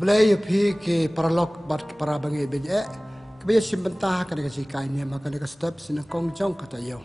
Kebelah pi ke paralog bat para bangi beje. Kebelah simbentah kan ke cikai ni maka ke step sinang kong jong kata yo.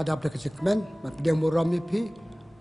Kada apa ke cikmen, mat dia muram pi.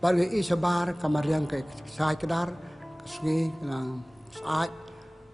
Bar ke isabar kamariang ke sai kedar kesungi nang sai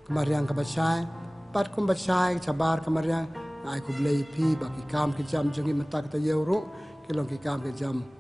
kamariang ke basai. Pat kum basai sabar kamariang ai ku blei pi baki kam ke jam jengi mata kata yo ru kilong ke kam ke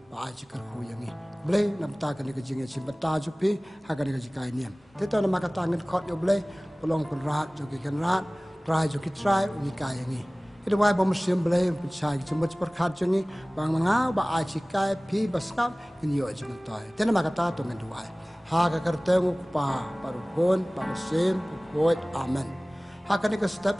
jam ba ai cikar ku yangi. Blei nam ta kan ke jingi simbentah jupi ha kan ke cikai ni. Tito na makatangin kot yo ble, pelong pun rat jo ki kan rat, try jo ki try uni kaya ngi. Itu wai bom sim ble pun chai ki cumut perkat jo ngi, bang manga ba chi kai pi baskap kin yo ji mentoy. Tena makata to ngan duai. Ha ka karteng pa paru pon pa sim ko amen. Ha ka ka step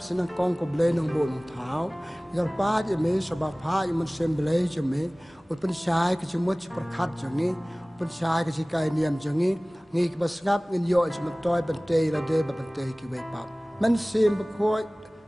sinang kong ko ble nang bo nang thao. Yar pa je me sa ba pa i mun sim ble je me, ut pun chai ki cumut perkat jo ngi, pun chai ki chi kai niam jo ngi, ki basngap ngin yo is matoy bante la de ba bante ki we pa man sim ba khoi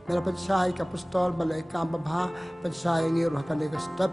mera pan sai ka apostol ba lai kam ba bha pan sai ngi ro ka ne ka step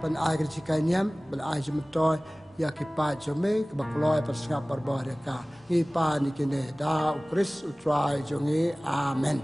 pan ai ka chi kai nyam ban ai is matoy ya ki pa jo me ka ba kloi pa sngap par ba re ka. Ngi pa ni ki ne da u kris u try jo ngi amen.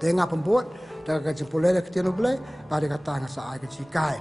Tenga pembuat da ka chi pule ka tienu ble ba de ka ta nga sa ai ka chi kai.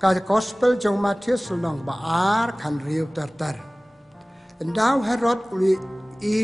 Ka gospel jong Matius long ba ar kan riu tar tar Endau Herod uli i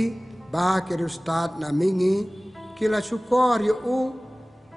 ba kiri ustad na mingi kila syukur yu u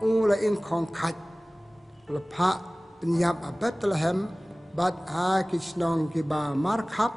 u la in kong kat lepa penyap a Bethlehem bat a kisnong ki ba markap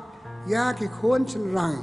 ya ki khon rang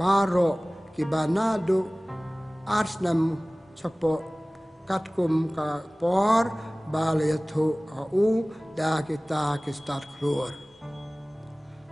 baro ki ba nadu arsnam chapo katkum ka por ba le thu a u da kita ki start keluar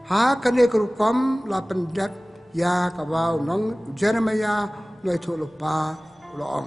ha kane kru kom la pendak ya ka wau nong jeremia noi thu lu pa lo om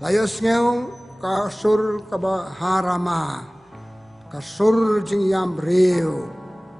la yo sneu ka sur ka ba harama ka sur jing yam reu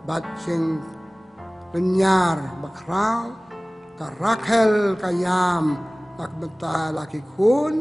bat jing penyar bakrau ka rakel ka yam lak benta laki kun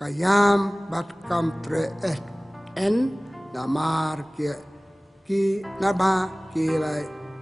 ka yam bat kam tre et en namar ke ki naba ki la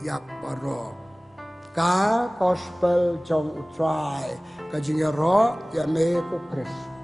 yap paro ka gospel jong utrai ka jing ro ya me ku kris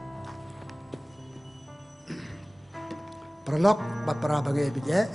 prolog ba para bangai bije.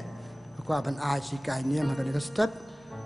Ko aban a si kai ni ma ka ni step.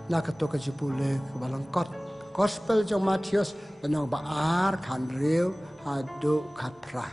Na ka to ka jipule ka balang kot gospel jong matius no ba ar kan riu ha do khatra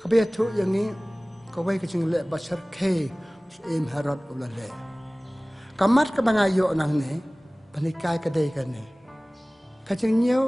ka be tu yang ni ka wai ka jing le ba sar ke im herod ulale kamat ka bangayo nang ne panikai ka dei ka ne ka jing nyau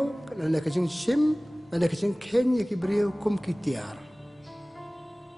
ka jing sim ka jing ken ye ki kum kitiar.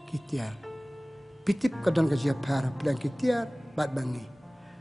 Kitiar pitip ka don ka jia par plan kitiar bat bangi.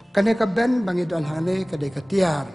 Kane ka ben bangi don hane ka dei ka tiar.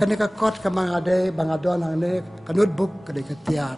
Kane ka kot ka mangade bangadon hane ka notebook ka dei ka tiar.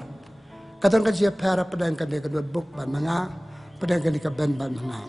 Kadang ka jia par plan ka notebook ban manga. Pada kali ka ben ban manga.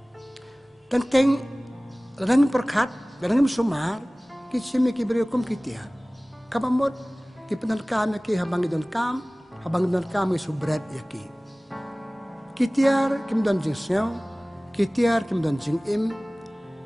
Tentang kadang perkat kadang sumar ki simi ki beri hukum kitia kabamot ki penal kam ki habang don kam habang don kam ki subret yaki kitiar kim don jing seo kitiar kim don jing im.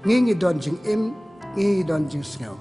Ngingi don jing im. Ngingi don jing seo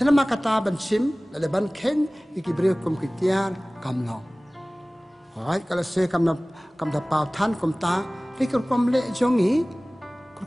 tena makata ban sim le ban ken ki beri hukum kitiar kam lo. Hai kalau saya kam na kam da pau tan kum ta ki kum le jongi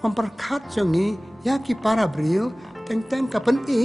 kum perkat jongi ya ki para brio teng teng kapan i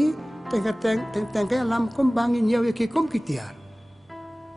teng teng teng teng ke lam kum bangin nyaw ya ki kum kitiar.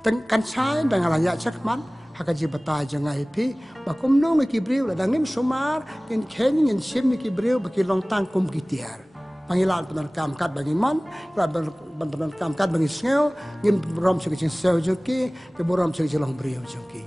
Teng kan sai dang ala ya chak man haka ji bata jangai pi ba kum no ki brio la dangim sumar ken ken ngin sim ki brio ba ki long tang kum kitiar panggilan penan kam kat bagi man penan kam kat bagi sengau ngim rom sing sing seo joki ke borom sing long brio joki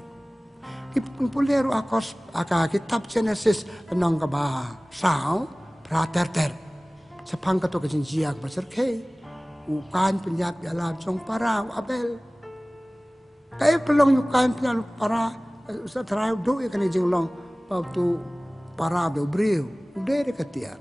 Ipuleru akos aka kitab Genesis penong ka ba sao prater ter sepang ka to ka jinjiak basar ke ukan penyap ya lam song para abel kai pelong ukan penyap para sa trai do ya kan jing long. Para do brio udah dekat tiap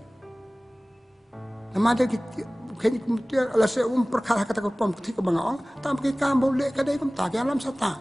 Nama dia kini kemudian ala saya um perkara kata kau pom ketika bangga orang tak pergi kamu boleh kadai kamu tak alam sata.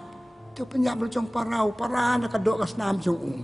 Tu penyap berjong parau parah nak dok kas nam jong um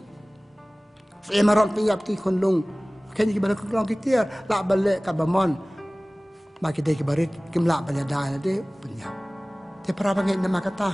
saya marot penyap ti kon lung kini kita balik kau kita lah balik ke bamon. Maki dek barit kimla penyadaan ade punya. Te para bangai kata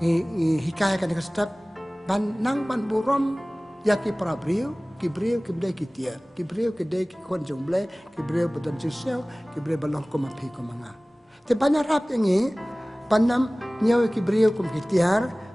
hikaya kan step ban nang ban burom yaki para brio ki brio ki bde ki tia. Ki ki ki kon ki ki balong ko mapi ko manga te banyak rap ini panam nyawa ki brio kum ki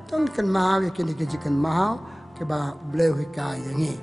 tong kan mau ya kini ki jikan mau ke ba ble hikaya ini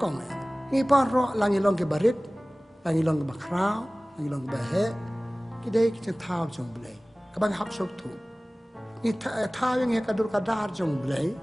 kong ni pa ro langi long ke barit langi long ke bakrao langi long ke bahe ki de ki tau jong ble kabang hap sok tu ni tau yang ya kadur kadar jong ble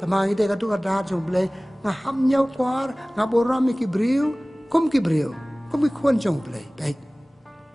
Tamang ide kadu kadar jong ble nga ham nyau kwar nga boram ki briu kum ki briu kum ki khuan jong ble baik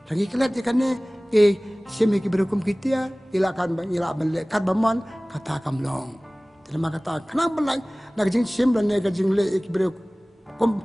lagi kelat je kan ke semi ki briu kum ki tia ila kan bang ila ban le kat baman kata kam long terima kata kenang belai nak jing sim lan ne jing le ki briu kum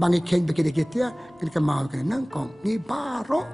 bang ki ken be ki tia kin ka mau kan nang kong ni baro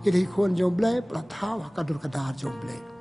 ki di khuan jong ble pla thawa kadur kadar jong ble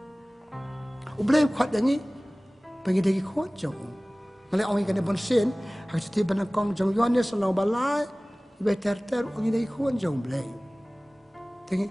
Ublay kwat yang ni pengi degi ko jong male ong ikane bon sin ha ti ban kong jong yon ne sono balai be ter ter ong degi ko jong ble tengi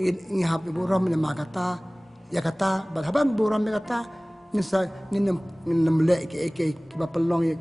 ini hab bu rom ne magata ya kata bal haban bu rom ne kata ni sa ni nem nem le ke ke ki ba pelong ye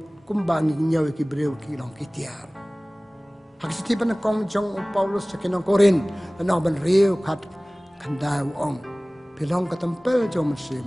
ni nyaw ki breu ki long ki tiar. Ha ti ban kong jong paulus no korin. No ban riu khat kandau ong pilong katempel jom sim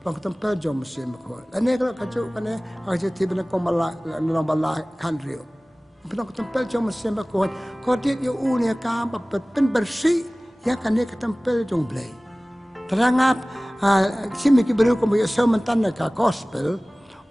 Bang tempat jom mesin mekot. Ane kalau kacau kene aja tiba nak komala nak bala kanrio. Bang tempat jom mesin mekot. Kau dia yo uni kam pen bersih ya kan dia ketempel jom blay. Terangap simi ki beru komo yo sementan ka gospel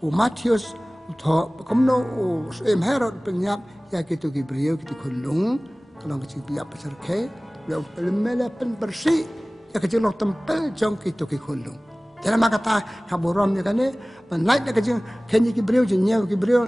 u Matius to komno u em herod penyap ya kitu ki beriu kitu kulung kalau kecil biar besar ke ya lemela pen bersih ya kecil tempel jom kitu ki kulung. Jadi maka kata kaburom ni kan ni, menaik nak kerja kenyi ki beliau jenis ki beliau.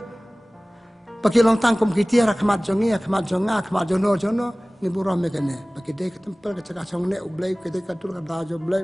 Bagi long tangkum kita ra kemat jongi, kemat jonga, kemat jono jono ni burom ni kan ni. Bagi dia ketempel ke cakap song ni ublay, kita katur kata aja ublay.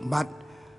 Bat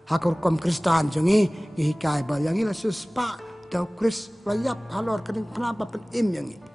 hakur kom Kristen jongi, ni hikai bal yang ini suspa tau Kris rayap halor kening kenapa pen im yang ini.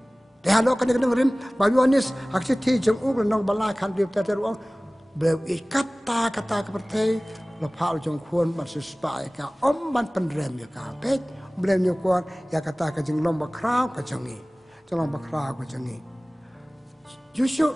Dia halor kening kening rim, bagi wanis hak si ti jong ugl nong balai kan dia teteruang. បើវិកតាកតាកប្រទេសលផោចងខួនបាត់សុស្បាយកាអំបានពន្រែមយកាពេកម្លែមយកាយកតាកជាងលំបក្រៅកជាងនេះចលំបក្រៅកជាងនេះយូសុ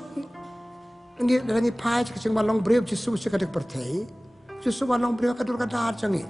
នេះរានីផាយជាងបានឡងព្រៀបជាសុស្ជាកតាកប្រទេសជាសុបានឡងព្រៀបកដុលកដាជាងនេះ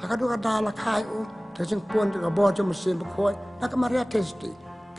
ហកដុលកដាលខៃអូតែជាងពួនទៅកបោជាមសិនបខួយតែកមករៀតេស្តី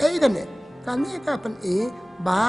អីកានេះកានេះកាប់នេះបា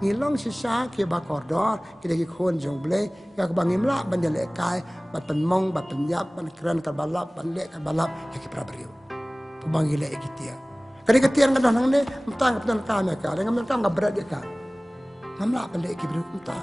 ngilong si sa ke ba kordor ke ki khon jong ble ka ba ngim la ban le kai ba pen mong ba pen yap ban kran ka balap ban le ka balap. Ke ki prabriu tu bang ile e kitia. Kare ke tiang ngadah nang ne mtang ka pen ka me ka. Le mtang ka berat de ka. Ngam la ban le e ki bru mta.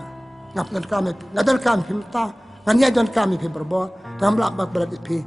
Ngap nan ka me ngadal kan pi mta. Ngan ya jon ka me pi berbo ngam la ba berat e pi.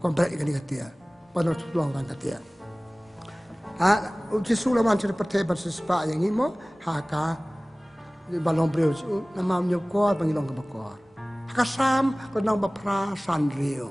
Ko berat e ke ni kitia pan tu long kan kitia ha uti sulaman ti pertebas yang imo mo, ha, ka balong brio na mam nyo ko bang ilong ka bakor ka sam ko nang ba san rio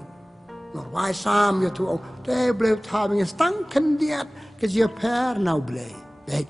nor wai sam yo tu te ble ta bing stang ken diat ke je per na ble dek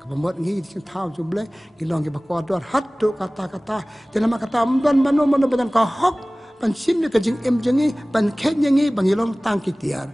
ka ba mot ngi tin ta ju ble ilong ka bakor dor hat tu kata kata te nama kata mban mano mano badan ka hok pan sim ne ka jing em jengi pan ken jengi bang ilong tang ki tiar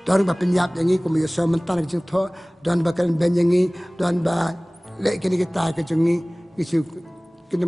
Don ba penyap yang ini, kumi yusuf mentan ke jeng to, don ba kan ben yang ini, don ba lek kini kita ke jengi isu kini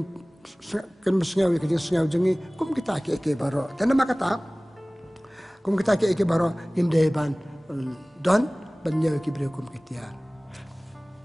kini mesngau ke jengi sengau jengi kum kita ke ke baro dan nama kata kum kita ke ke baro inde ban don banyo ke bre kum kita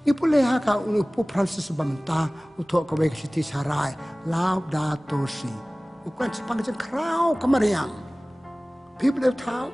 ni pule ha ka unu pu francis bamta uto ko ke siti sarai. Lau da tosi ukwan sepang jeng krau kamariang people of town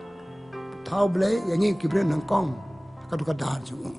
tau ble yang ini kibre nangkong kaduka dar jung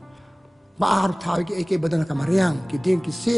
baar thao ki eke badan ka mariang ki ding ki se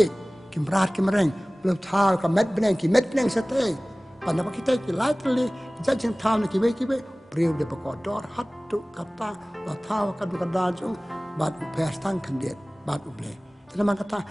ki mrat ki mareng lo thao ka met bneng ki met bneng sate pana pa kita ki lightly judging thao ki we ki we priu de pa ko dor hat tu kata la thao ka du ka da jung bat u pe stang kan de bat u ble tena man kata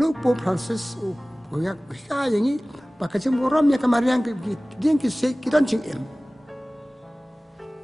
nu po francis u ko ya ka yangi pa ka jing rom ya ka ki ding ki se ki don em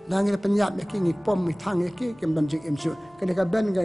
nangi penyap ya ki pom mi ya ki kem dan jing imsu. Kene ka ben ga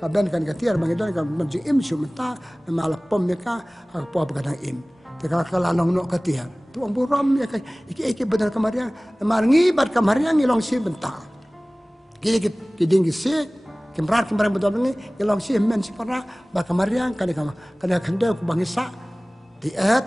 ka ben ka tiar bang don ka jing imsu mata mala pom ya ka ka po kadang im. Te ka ka lanong no ka tu ang buram ya ka iki iki benar kamaria mar ngi bat kamaria ngi long si benta ki ki ki ding si kem rar kem bar betul ni ngi long si men si para ba kamaria kan ka kan ka ndau ku bangisa di et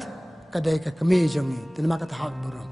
kadai ka kami jongi te ka ta buram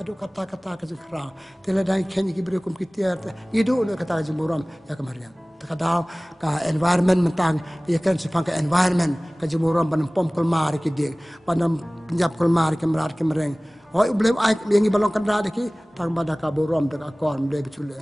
eh adu kata-kata ke zikra tela dai ken ki beri kum kitiar idu no kata jemuram ya kemarin takadau ka environment mentang. Ya kan sepang ka environment. Ka jemuram ban pom kelmar ki dia panam penjap kelmar ke merat ke mereng oi boleh ai yang balong kan rada ki tang bada ka borom dak akon de bicule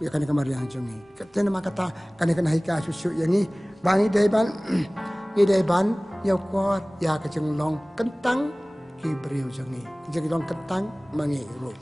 ya kan kemarin yang jumi. Kata nama kata kan kan hai ka susu yang ni bangi dai ban ni dai ban ya ko ya ka jenglong kentang ki beriu jangi jadi long ketang mangi ru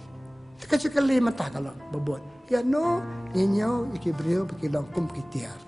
sekali sekali mata kalau berbuat ya no nyenyau iki beriu bagi long kum kitiar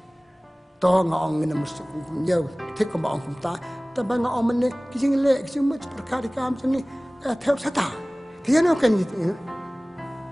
to ngong ni mus nyau tik ko bang kum ta ta ba ngong men kising le kising mus perkara kam sini theo sata dia no kan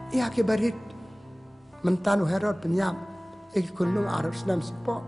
ya ke barit mentanu herod penyam iki kulung arus nam sepo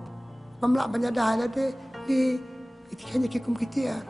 mamlak banyak dah ada itu hanya kikum kitiar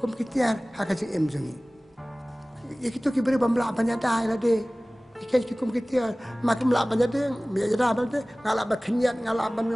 kum kitiar haka si em kita ki beri bambla banyak dah lah de ikan ki kum kitiar makin melak banyak de biar jadi apa de ngalak ban kenyat ngalak ban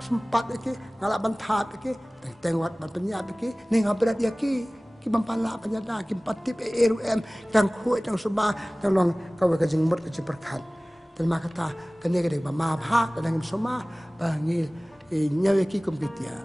sempat iki ngalak ban tat iki tengwat ban penyat iki ni ngabrat ya ki ki bampala banyak dah ki patip eru em tang kuat tang subah tang long kau ke jeng mut ke perkan Terima kata kene gede ba ma pha dan semua bangi nyawa ki kum kitiar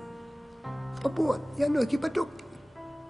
apa buat? Ya no ki baduk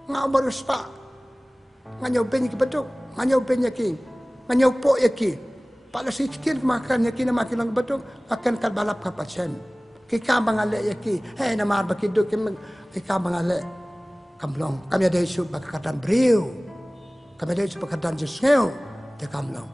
ngau baru spa nganyau ben ki betuk nganyau ben ki nganyau po ya ki pada si makan ya ki nama ki lang betuk akan kat balap ka pacen ki ka bang ale ya ki he na mar ba ki do ki ki ka bang ale kamlong. Kami ada isu bakatan beriu. Kami ada isu bakatan jeseu te kamlong.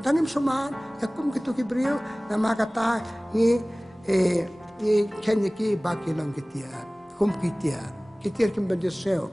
Tangim suman, yakum kitu ki beriu, nama kata ni eh ni kenya ki baki lang kitiar, kum kitiar, kitiar kim benjeseu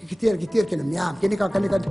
kitir kitir kena miam. Kini kan kani kan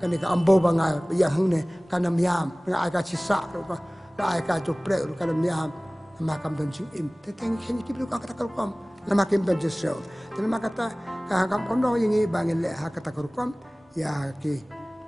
kani kan ambo banga ya hune kan miam. Nga aga cisa ro ka da aga jo pre ro kan miam. Ma kam don chi im. Te teng kini kibru ka kata kom na ma kim don jo so te ma kata ka kam kondo yingi bangin le ha kata kom ya ki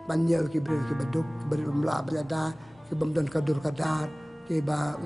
banyo ki bru ki baduk beri mla berada ki bam don kadur kadar ki ba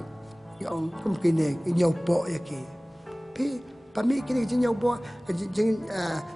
yang kum kini nyau po ya ki. Pi Pami kini kini nyau po, kini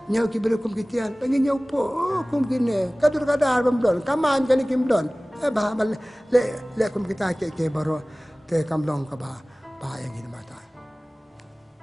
nyau ki beri kum kitian, pengi nyau po, kum kini, kadur kadar kum don, kaman kini kim don, eh bah bal le le kum kita ke ke baro te kam long ka ba ba yang ini mata.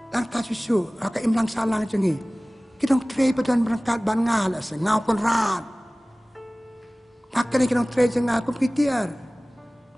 Dan ta susu, aka imlang salang jengi, kita tre padan berangkat ban ngal se ngau kon rat. Makanya kita tre jenga kum kitian.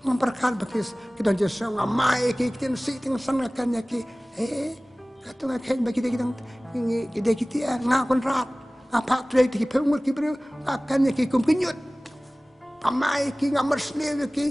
Memperkat bakis kita jasa ngamai ki kita si ting sana kan ya ki eh kata nak khen bagi kita kita kita ya ngak kon rat apa tre ti pe umur ki bro akan ya ki kum kinyut amai ki ngamar sne ki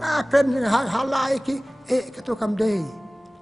akan halai ki eh kata kam dei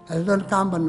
dan kam ban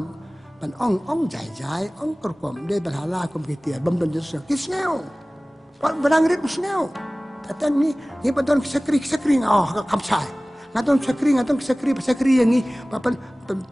ban ong ong jai jai ong kor kom dei ban hala kum kita bam don jesu ki sneo pan berang rit sneo tatan ni ni padon sekri sekri oh kam chai ngadon sekri ngadon sekri sekri yang ni papan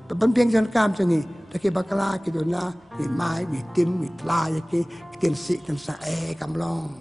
papan piang jan kam jangi tapi bakala kita na mi mai mi tim mi tla ya ki kita si kan sa eh kamlong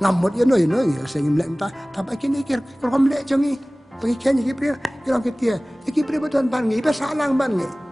ngamut ya no ya no. Ya saya ngimlek ta tapi kini kir kalau kamu lek jangi pergi kian ya kipri kira kita ya kipri betuan ban ngi iba salang ban ngi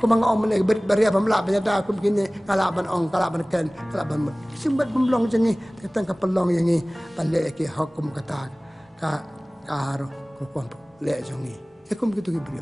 ko mga om ne beri apa melak banyak dah aku begini. Kalau ban ong kalau ban ken kalau ban mut simbat pemlong jangi tentang kapelong yang ni. Balik ki hukum kata ka ka ko lek jangi ya kum gitu kipri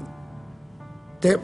te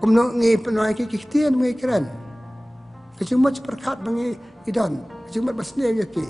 kum no ngi penoi ki ki tien ngi kran ke cuma perkat bangi idan ke cuma basne ya ki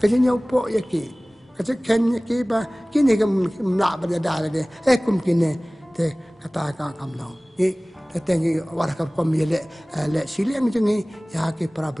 ke. Nyau po ya ki ke ken ya ki ba kini ke mna ba da da de e kum kini te kata ka kam lo ni te ka kom ye le le sileng jengi ya ki pra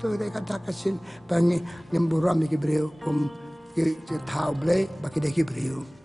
to de kata kasin bangi nemburam ki brio kum ki tau ble ba ki de ki brio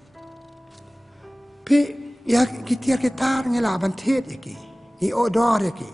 pi ya kita kita ngela bantet iki i odor iki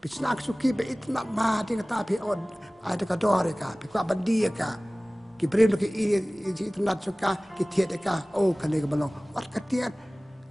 pisnak suki be itnak ba ding ta pi od ada ka dor ka pi kwa bandi ka ki beri ki i i tenat suka ki tiet ka oh kan ke balong wat ka tiet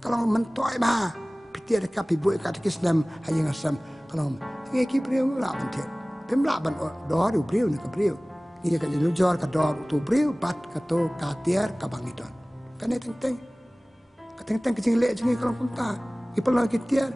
kalau mentoi ba pi tiet ka pi buat ka ki snam hayi ngasam kalau ngi ki beri la ban tiet pem la ban do ru beri ni ka beri ini ka jor ka do tu beri bat ka to ka tier ka itu kan ne teng teng ka teng teng ki le jingi kalau pun ta ki pelong ki tiet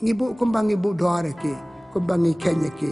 ngibu kumbang ibu do are ki kumbang ni kenya ki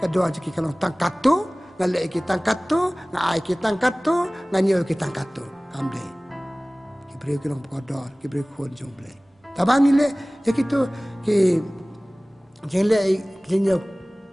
ka do ki kalau tang katu ngalek kita tangkat tu, ngai kita tangkat tu, nganyo kita tangkat tu. Amble. Kibri kita orang kodor, kibri kuon jong ble. Tabang ile, ya kita ki jeng le jenyo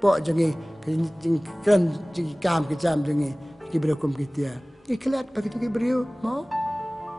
po jengi jeng kran jeng kam ki jam jengi kibri kum kita. Iklat bagi tu kibri mau.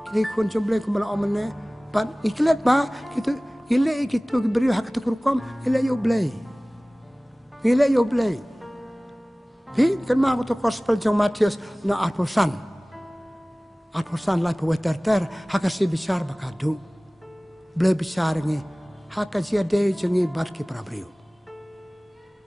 Kita kuon jong ble kumbala omane. Pan iklat ba kita ile kita kibri hak tu kurkom ile yo ble. Ile yo ble. Hi, kan ma to gospel jong Matius na aposan. Aposan lai po ter ter hakasi bicar bakadu. Ble bicar ngi hakasi ade jengi bat ki prabriu.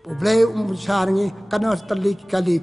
Po ble um bicar ngi kano tali kali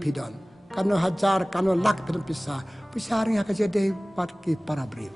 pidon. Kano hajar kano lak pidon pisa. Bicar ngi hakasi ade bat ki prabriu.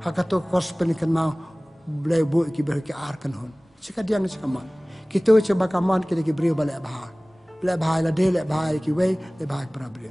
Hakato gospel ni kan ma ble bu ki ber ki ar kan hon. Sika dia ngi sikaman. Kita coba kaman kita ki beriu balik bahar le bhai la de le bhai ki we le bhai prabri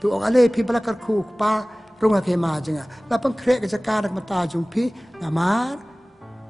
tu ong ale phi bala kar khu pa runga ke ma jinga la pang kre ke jakar ma ta jung phi na mar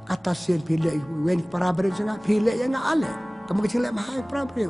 kata sien phi le wen prabri jinga phi le yang ale kamu ke le bhai prabri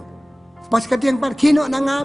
pas ka tiang par kino na nga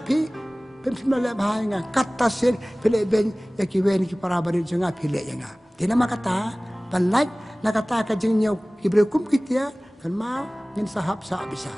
pem sim le bhai nga kata sien phi le ben ya ki wen ki prabri jinga phi le yang tina ma kata pan lai na kata ka jing nyau ki bre kum kitia kan ma ngin sahab sa bisa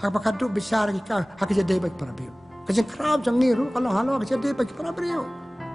hak pakat tu besar kita hak jadi baik para biu. Kajeng kerap jang niru kalau halo hak jadi baik para biu.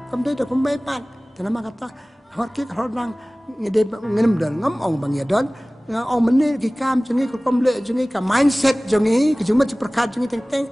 Kam dia dah kumbai pan. Kenapa kata hak kita harus nang ngede ngenem dan ngam ong bang yadon. Ong menir ki kam jengi ko kom le jengi ka mindset jengi ki cuma perkat jengi teng teng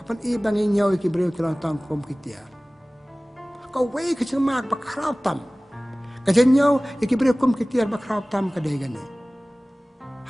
kapan i bang nyau ki beriu kira tang kom kita. Kau wei ke cuma pakrap tam. Kajeng nyau ki beriu kom kita pakrap tam kadai gani.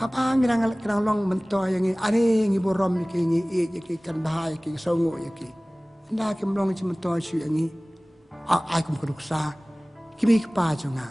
Apa ngira ngal kira long mento yang ini ani ngi borom ki ngi e ki kan bahai ki songo ya ki. Nda ki mlong ci mento ci ngi a ai kum kuduk sa. Ki mi pa jonga.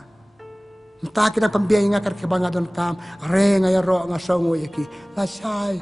Mta kira pambiay nga kar don kam re nga ya ro nga songo ya ki. La sai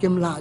kim la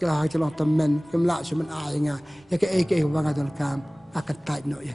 ya ha ci long tamen kim la su man ai nga ya ki e ki banga don kam. Akan tai no ya.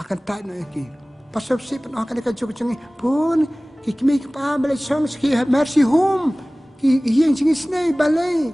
Akan tai no ya ki. Pasal si pun akan ka juk pun ki ki pa bale chang ki mercy home. Ki hieng chingi snei bale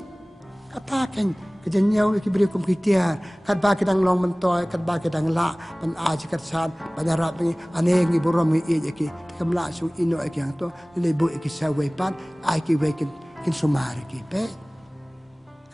katakan ke jenyau ki beri kum ki tiar kat ba ki dang long mentoy kat ba dang la pan a kat san ban ra ni. Ane ngi burom ngi e ki. Kam la su ino e ki to le e ki sa we pan ai ki we kin kin sumar ki pe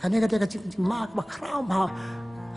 kane ka te ka ching ma ba kram ha.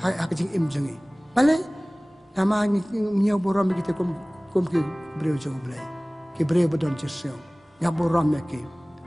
Ha ka im jengi bale nama ngi nyau burom ki te kum kum ki beri jong bale ki bre bodon chisyo ya boram ya ki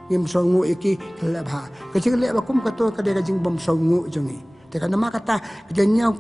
ngim songu iki kelab ha. Ke ching le bakum ka to ka bom songu jongi te ka nama kata ke nya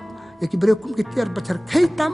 ya ki bre kum ki tiar bachar khaitam.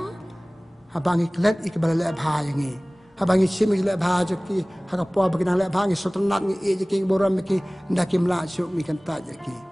Ha bangi klet ik bala le bha yangi ha bangi sim le bha jo ki. Ha ka po bagina le bha ngi nat ngi e ki boram ki la shu mi kan ta ki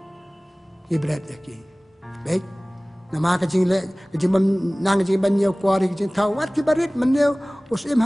ki ki. Baik. Nama jing le ka jing nang jing ban nyau kwari ka jing tau. Wat ki barit man neu us im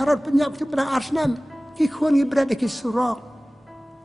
ki pada arsnam. Ki khon ki ki surok.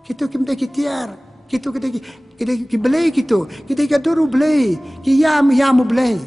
Kitu ki mde ki tiar. Kitu ki ki ki ki blei kitu. Ki ki duru blei. Ki yam yam blei.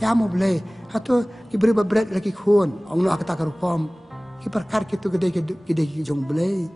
Yam blei. Hato ki beri berat lagi khon ong no karupom ki perkar ki ki ki jong blei.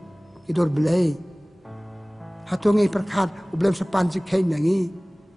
Ki dur blei hato ngi perkar ublem sepan kai nangi.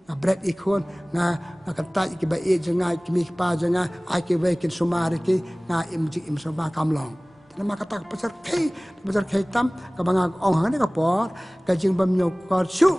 Na bread ikon na na kanta ki ba e janga ki mi pa janga ai kin sumar ki na im im so ba kam long. Na ma kata pasar kai pasar kai tam ka banga ong ha ne ka por ka jing bam nyo ko chu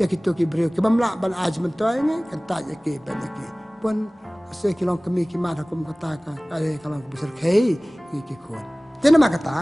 ya ki ki bre ki bam la ban aj to ni kanta ya ki ba ne ki. Pon se ki long ki ma ta kum kata ka ai ka long pasar kai ki ki ko tena ma kata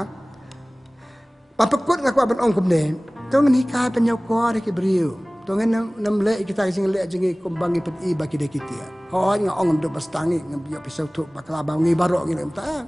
Papakut aku abang ong kum ne, tu ngan hikai kau ada kibriu. Tuhan nam le kita sing le jengi kumbangi pet i baki de kita. Ho nga ong ndo bastangi ngam biyo pisau tu bakla ba ngi barok ngi ta.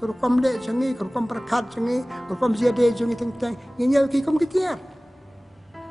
Kur kom le jengi kur kom perkat jengi kur kom zia de jengi teng teng ngi nyal ki kom kita.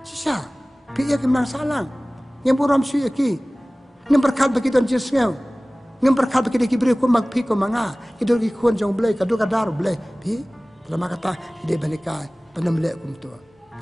Sisa. Pi ya ke salang. ngem borom su yaki ngem berkat bagi don jes ngeu ngem berkat bagi deki beri ko mag pi ko manga kido ki khon jong blai kadu kadar blai pi panam le kum tu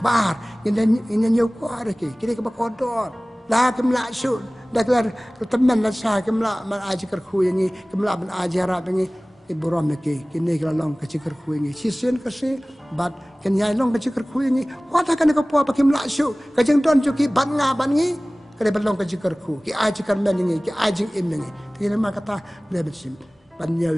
bar ina ina nyau ko are ki kide ka kodor la kem la su da klar temen la sa kem la man aji kar khu yangi kem la man aji harap yangi ibu rom ke? Kini kalau long kecik kerku ini sisen kasi bat. Kenyai long kecik kerku ini wata kan ko po pakim la shu kajeng don juki bat nga ban ngi kale bat long kecik kerku ki aji kar men ngi ki aji im ngi ti ma kata le bet sim ban nyaw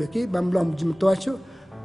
ki bam long jim to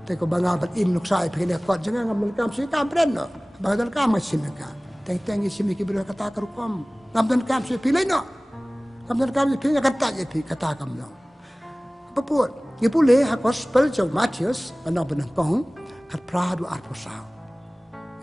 te ko banga bat im nuk sai pene ko jeng ngam kam si kam pren no ba dal kam sim ka teng teng sim ki ber kata kar kom ngam dan kam si pilai no ngam dan kam si pilai kata je pi kata kam no pun Ia boleh ha gospel jauh Matius ana benang kong kat pradu ar posau.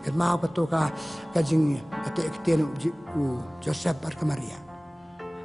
Kat mau kato ka kajing kate ekten u Joseph bar ke Maria.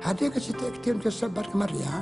Hadi ka site ekten Joseph bar ke Maria.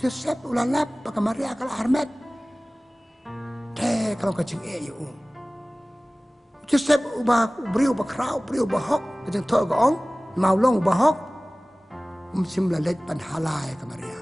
Joseph ulalap pa ke Maria kal armet. Te kalau kajing e yu. Joseph uba beri uba krau beri uba hok kajing to ka ong mau long uba hok. Um simla lek pan halai ke Maria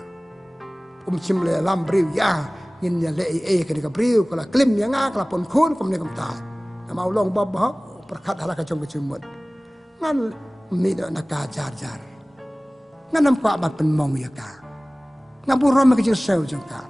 kum chim le lam briu ya yin ya le e ke ka briu ko la klim ya nga ka pon khun kum ne kum ta na mau long bob ho prakhat hala ka chong ka chim mut ngan mi do na ka jar jar ngan nam kwa bat pen mong ya ka ngam bu rom ka jing seu jong ka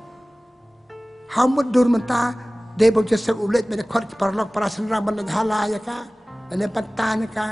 how mut dur menta de bo je seu ulet me khot ki parlok para sin ram ban hala ya ka ne patan ka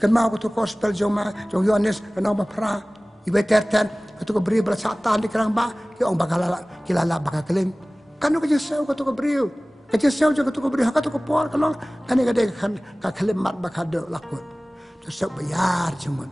kan mau ko to gospel jong ma jong yones no ba pra ibe ter ter Kata ko beri bala satan di kerang ba, ki ong bakal kilala bakal kelim. Kanu ka jesau kata ko beri. Ka jesau jo kata ko beri kata ko por kalau kani ka de kan ka kelim mat bakal de lakut. Jesau bayar cuman.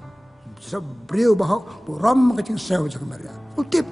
Jesau beri bah bu rom ka jesau jo kemaria. Utip.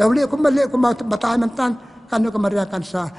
Tawli ko mali ko batai mantan kanu kemaria kan sa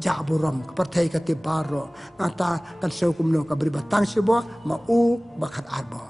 jabu rom kepertai ka tibaro nata kan seu kumno ka beri batang sibo ma u bakat arbo.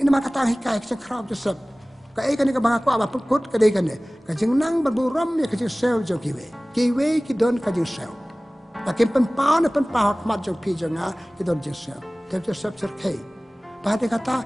Ini maka tang hikai kecek kerap jesau ka ai kan ka banga ko aba put ka dei kan ne ka jing nang ba buram ya ka jing sel jo ki we ki don ka jing sel ta kem pen pa na pen ma jo pi jo nga ki don jing sel te jo sep ser kai pa de kata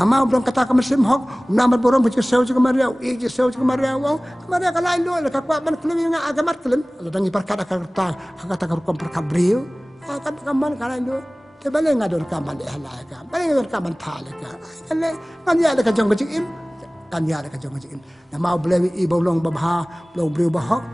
ma bron kata ka mesim hok na ma buram jing sel jo ka maria i jo ka maria wa maria ka lai lo ka kwa ban klem nga agamat klem la dangi par kata ka ta ka kata ka kom par ka brio ka ka man ka lai lo te bale nga don ka ban de hala ka bale nga le ka ya le jong im. Kan ya ka jong jing na mau blewi i bo long babha long brew ba hok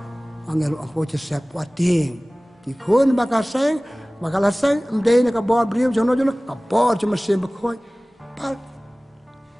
angel ang ko che sep wating ki khun ba ka seng ba ka la seng mde ne ka bo brew jono jono ka bo che ma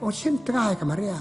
sem ba khoi pa o sim trai ka maria?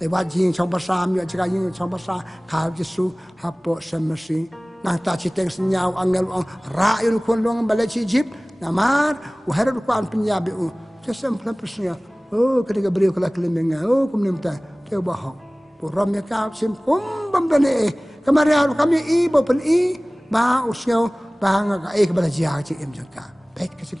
Le wa jing chong ba sa mi cha jing chong ba sa ka jesu ha po sem ma si na ta chi teng nyau angel ang ra yun khun long ba le chi jip na mar u heru ko an penyabi u che sem plan persnya Oh, ketika beliau kelak kelimbengan, oh, kemudian minta, dia bohong. Puram ya kau sim kum bambane. Kemari aku kami ibu pun i, ba usia bang ka e kepada jia ci em jaka. Baik ke sing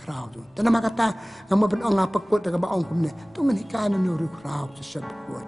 krau tu. Makata ngam pun ong apa kut dengan ong kumne. Tu ngani kana nuru krau ci seb kut.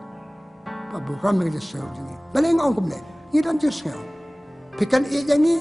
Pa buram ya sel ni. Baleng ong kumne. Ni dan ci sel. Pikan i jangi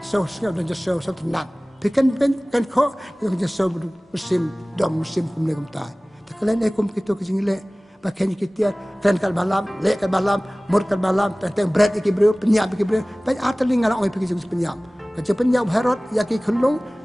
so sel dan ci sel satu nak. Pikan pen kan ko yang ci sel musim dom musim kumne kum tai kalian ekum kita ke sini lek pakai ni kita ten kal balam lek kal balam mur kal balam ten bread iki bro penyap iki bro pai atli ngala oi pergi sing penyap kaje penyap herot yaki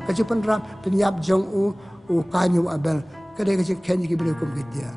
khulung kaje penram penyap jong u u kanyu abel. Kade kaje ken iki bro kum kita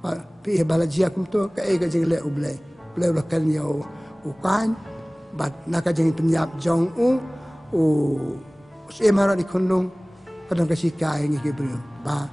pa pi balajia kum to ka e kaje lek u blai. Blai lo kan yo u kan bat nak kaje penyap jong u u semara di khulung kadang kasih kai ngi bro ba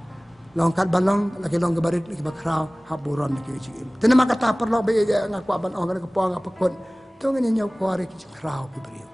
long kat balong lagi long gebarit lagi bakrau haburon lagi uji im. Tena ta perlo be ngaku ong po ngaku pekon tu ngene nyau kuare ki krau ki brio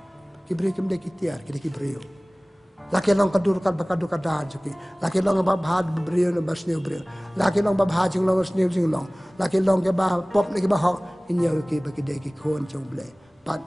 ki brio kim de ki tiar ki de ki brio lagi long kadur kat bakadur kat da juki lagi long ba bhad brio no bas ne brio lagi long ba bhad jing long bas ne jing long lagi long ke ba pop lagi ba ho nyau ki ba ki de ki kon jong ble pat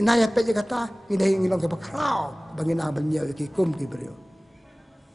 inaya pe kata ini ngilong ke bakrau bangina ban nyau ki kum ki brio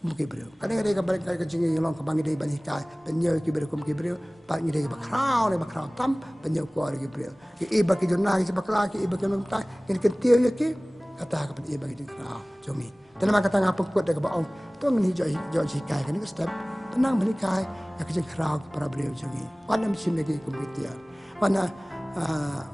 mungkin beliau. Kadang-kadang kita balik ke sini yang long kebangi dari balik kai, penyu kita beri kum kita beri, pak ni dari bakrau ni bakrau tam, penyu kuar kita beri. Iba kita jurnah kita bakla kita iba kita minta, ini kentil ya kita kata kepada iba kita kerau, jomi. Dan nama kata ngapa kuat dekat baong, tu ni jauh jauh sikai kan? Ini step tenang benikai ya kejeng kerau para beliau jangi wana mesin lagi kumpitia wana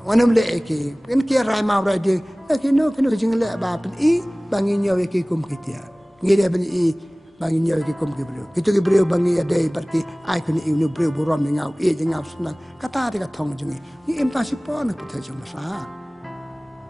wana mle eki kan kia rai mau rai dia lagi no kena kejeng le ba pen i bangi nyawa eki kumpitia ngire ben i bangi nyawa eki kumpi beliau. Kita ki beliau bangi ada berarti ai kena i nu beliau buram ngau i jengau senang. Kata dia katong jangi i. Impasi pon petai jeng masak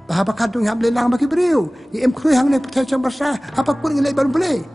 Bahapa kadung yang boleh lang bagi beriu. Ia em kru hang ne petai jeng masak. Apa kuring le baru boleh.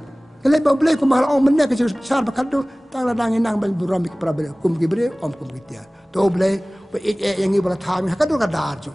Kalau bawa beli ke mahal orang mana kecil besar berkado, tak ada angin nang beli buram ke para beli, kum ke beli, om kum kita. Tu beli, beli yang ini berat ham, hakado kadar tu.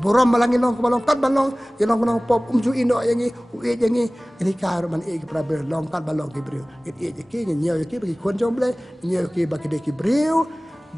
Buram malang ini long balong kat balong, long balong pop umju ino yang ini, uye yang ini, ini kar man e ke para beli long kat balong ke beli. Ini e ke ni nyawa ke bagi kuan jom beli, nyawa ke bagi dek ke beli,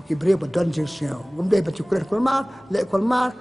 ke beli berdan jeng siau. Gumde baca kuran kulmar, lek kulmar,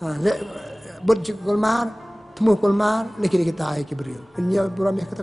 lek berjik kulmar, temu kulmar niki niki tai ki brio nya buram ya kata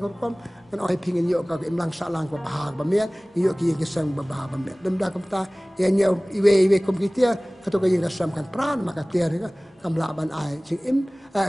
kan oi pingin yo ka im lang sa lang ba bahag ba me yo ki ki sang ba bahag ba me dum da kom ta ya nya iwe iwe kom ki tia kato ka yinga sam kan pran maka tia ri kam la ban ai jing im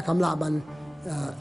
kam la ban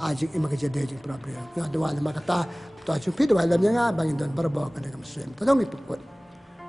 ai jing im ka jade jing pra brio ya do wa maka ta ta do wa lam nga bangin don bar ba ka kam sem ta dong ipu kot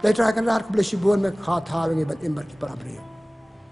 le tra kan rar ko ble shibon me kha tha ngi ba im bar ki pra brio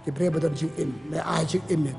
ki brio ba don jing im le ai im me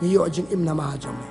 ki iyo jing im nama jome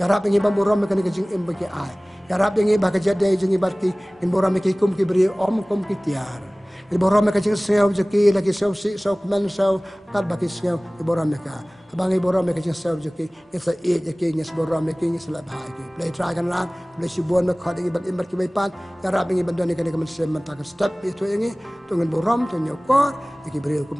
ya rap ngi bambu rom kan jing im bagi ai ya rap ngi ba ka jade jing barki in boram ki kum ki bri om kum ki tiar in boram ka jing sew jeki lagi sew si sew kman sew kal baki sew in boram ka. Abang i boram ka jing sew jeki isa e jeki ngi boram ki ngi sala bhai ki. Play try kan ran play si bon me khadi bak im barki bai pan ya rap ngi bandon ni kan ka sem man ta ka step itu ngi tu ngi boram tu nyo ko ki bri kum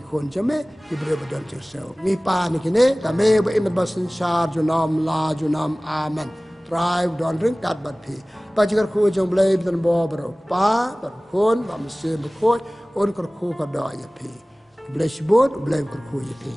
ki kon jame ki bri bandon jing sew ni pa ni kine ta me ba im basin char ju nam la ju nam amen drive don rừng cắt bật phì bà chỉ có khu trong lê tân bò bà rô bà bà khôn bà mù sư bà khôn ôn có khu có đòi dạ phì bà lê bốt bà lê có khu dạ phì